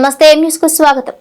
నమస్తే న్యూస్కు స్వాగతం.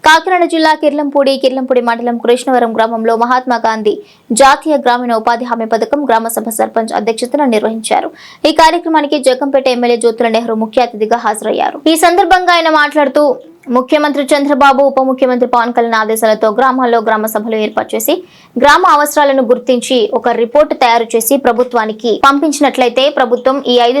కాకినాడ జిల్లా కిర్లంపూడి కిర్లంపూడి మండలం కృష్ణవరం గ్రామంలో మహాత్మా గాంధీ జాతీయ గ్రామీణ ఉపాధి హామీ పథకం గ్రామ సభ సర్పంచ్ అధ్యక్షతన నిర్వహించారు. ఈ కార్యక్రమానికి జగంపేట ఎమ్మెల్యే జ్యోతుల నెహ్రూ ముఖ్య అతిథిగా హాజరయ్యారు. ఈ సందర్భంగా ఆయన మాట్లాడుతూ ముఖ్యమంత్రి చంద్రబాబు ఉప ముఖ్యమంత్రి పవన్ కళ్యాణ్ ఆదేశాలతో గ్రామాల్లో గ్రామ సభలు ఏర్పాటు చేసి గ్రామ అవసరాలను గుర్తించి ఒక రిపోర్టు తయారు చేసి ప్రభుత్వానికి పంపించినట్లయితే ప్రభుత్వం ఈ ఐదు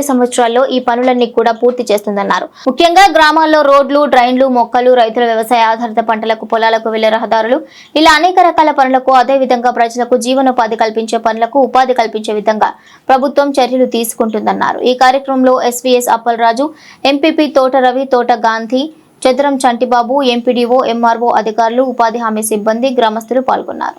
సంవత్సరాల్లో ఈ పనులన్నీ కూడా పూర్తి చేస్తుందన్నారు. ముఖ్యంగా గ్రామాల్లో రోడ్లు డ్రైన్లు మొక్కలు రైతుల వ్యవసాయ ఆధారిత పంటలకు పొలాలకు వెళ్ళే రహదారులు ఇలా అనేక రకాల పనులకు అదే విధంగా ప్రజలకు జీవనోపాధి కల్పించే పనులకు ఉపాధి కల్పించే విధంగా ప్రభుత్వం చర్యలు తీసుకుంటుందన్నారు. ఈ కార్యక్రమంలో ఎస్వీఎస్ అప్పలరాజు ఎంపీపీ తోట రవి తోట గాంధీ చదరం చంటిబాబు ఎంపీడీఓ ఎంఆర్ఓ అధికారులు ఉపాధి హామీ సిబ్బంది గ్రామస్తులు పాల్గొన్నారు.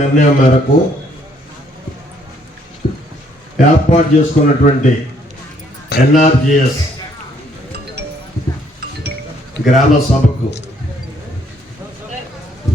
నిర్ణయం మేరకు ఏర్పాటు చేసుకున్నటువంటి ఎన్ఆర్జిఎస్ గ్రామ సభకు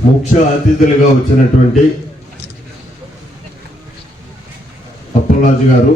ముఖ్య అతిథులుగా వచ్చినటువంటి అప్పలరాజు గారు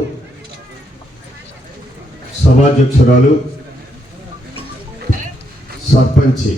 సభాధ్యక్షురాలు సర్పంచి.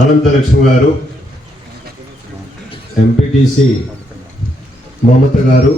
అనంతలక్ష్మి గారు ఎంపీటీసీ మమత గారు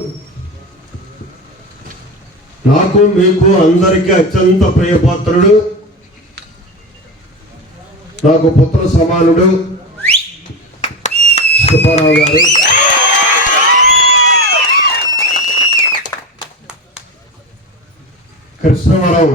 నాకు మీకు అందరికీ అత్యంత ప్రియపాత్రుడు నాకు పుత్ర సమానుడు సుబ్బారావు గారు. కృష్ణవరం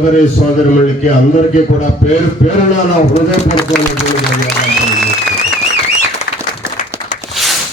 సోదరి సోదరులకి అందరికీ కూడా పేరు పేరున నా హృదయపూర్వకమైనటువంటి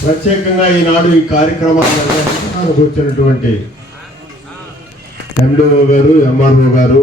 ప్రత్యేకంగా ఈనాడు ఈ కార్యక్రమాన్ని నిర్వహించడానికి వచ్చినటువంటి ఎండిఓ గారు ఎంఆర్ఓ గారు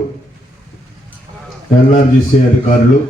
ఎన్ఆర్జీసీ అధికారులు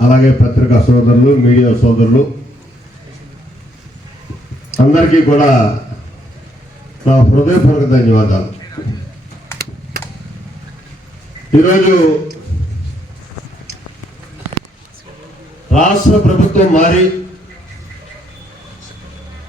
అలాగే పత్రికా సోదరులు మీడియా సోదరులు అందరికీ కూడా నా హృదయపూర్వక ధన్యవాదాలు. ఈరోజు రాష్ట్ర ప్రభుత్వం మారి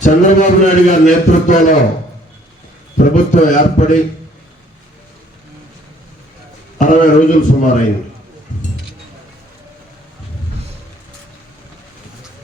చంద్రబాబు నాయుడు గారి నేతృత్వంలో ప్రభుత్వం ఏర్పడి అరవై రోజులు సుమారైంది.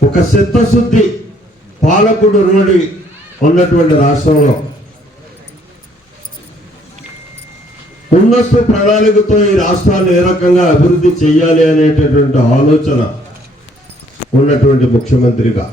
ఒక చిత్తశుద్ధి పాలకుడు నుండి ఉన్నటువంటి రాష్ట్రంలో ముందస్తు ప్రణాళికతో ఈ రాష్ట్రాన్ని ఏ రకంగా అభివృద్ధి చేయాలి అనేటటువంటి ఆలోచన ఉన్నటువంటి ముఖ్యమంత్రిగా.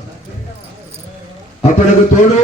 అతనికి తోడు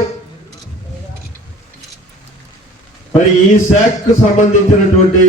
మరి ఈ శాఖకు సంబంధించినటువంటి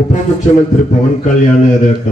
ఉప ముఖ్యమంత్రి పవన్ కళ్యాణ్ గారి యొక్క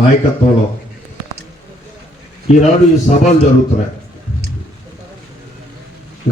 నాయకత్వంలో ఈనాడు ఈ సభలు జరుగుతున్నాయి.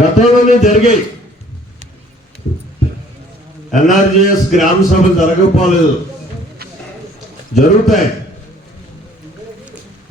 గతంలోనే జరిగాయి. ఎన్ఆర్జీఎస్ గ్రామ సభలు జరగకపోలేదు జరుగుతాయి.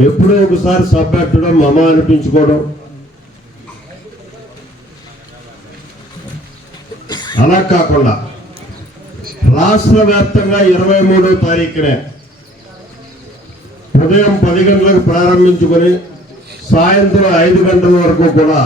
ఎప్పుడో ఒకసారి సభ పెట్టడం మమ అనిపించుకోవడం. అలా కాకుండా రాష్ట్ర వ్యాప్తంగా ఇరవై మూడో తారీఖునే ఉదయం పది గంటలకు ప్రారంభించుకొని సాయంత్రం ఐదు గంటల వరకు కూడా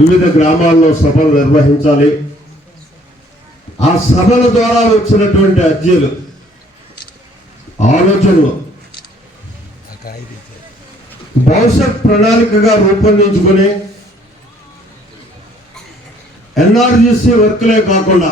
వివిధ గ్రామాల్లో సభలు నిర్వహించాలి. ఆ సభల ద్వారా వచ్చినటువంటి అర్జీలు ఆలోచనలు భవిష్యత్ ప్రణాళికగా రూపొందించుకొని ఎన్ఆర్జీసీ వర్క్లే కాకుండా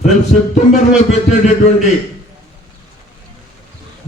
రేపు సెప్టెంబర్లో పెట్టేటటువంటి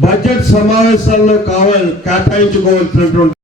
బడ్జెట్ సమావేశాల్లో కావాలి కేటాయించుకోవాల్సినటువంటి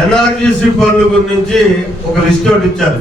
ఎన్ఆర్జీసీ పనుల గురించి ఒక లిస్ట్ ఒకటి ఇచ్చారు.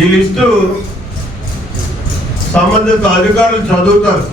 ఈ లిస్టు సంబంధిత అధికారులు చదువుతారు.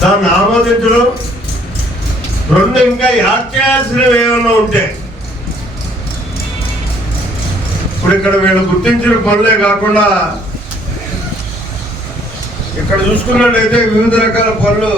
దాన్ని ఆమోదించడం రెండు ఇంకా యాడ్ చేయాల్సినవి ఏమైనా ఉంటే. ఇప్పుడు ఇక్కడ వీళ్ళు గుర్తించిన పనులే కాకుండా ఇక్కడ చూసుకున్నట్లయితే వివిధ రకాల పనులు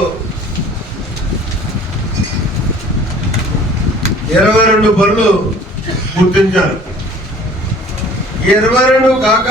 ఇరవై రెండు పనులు గుర్తించారు. ఈ కాక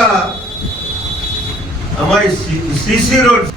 అమ్మాయి సిసి రోడ్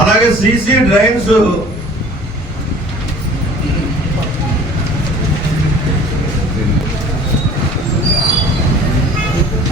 అలాగే సిసి డ్రైన్స్.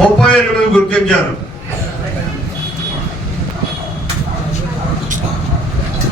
ముప్పై ఎనిమిది గుర్తించారు.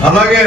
అలాగే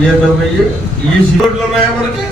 ఈ రోడ్లు ఉన్నాయా మనకి?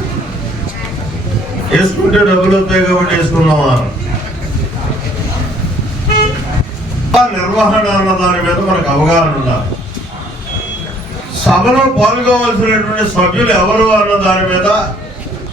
వేసుకుంటే డబ్బులు వస్తాయి కాబట్టి వేసుకున్నామా ఆ నిర్వహణ అన్న దాని మీద మనకు అవగాహన ఉండాలి. సభలో పాల్గొవలసినటువంటి సభ్యులు ఎవరు అన్న దాని మీద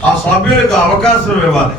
ఆ సభ్యులకు అవకాశం ఇవ్వాలి.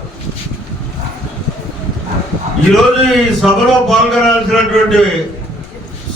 ఈరోజు ఈ సభలో పాల్గొనాల్సినటువంటి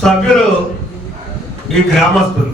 సభ్యులు ఈ గ్రామస్తులు.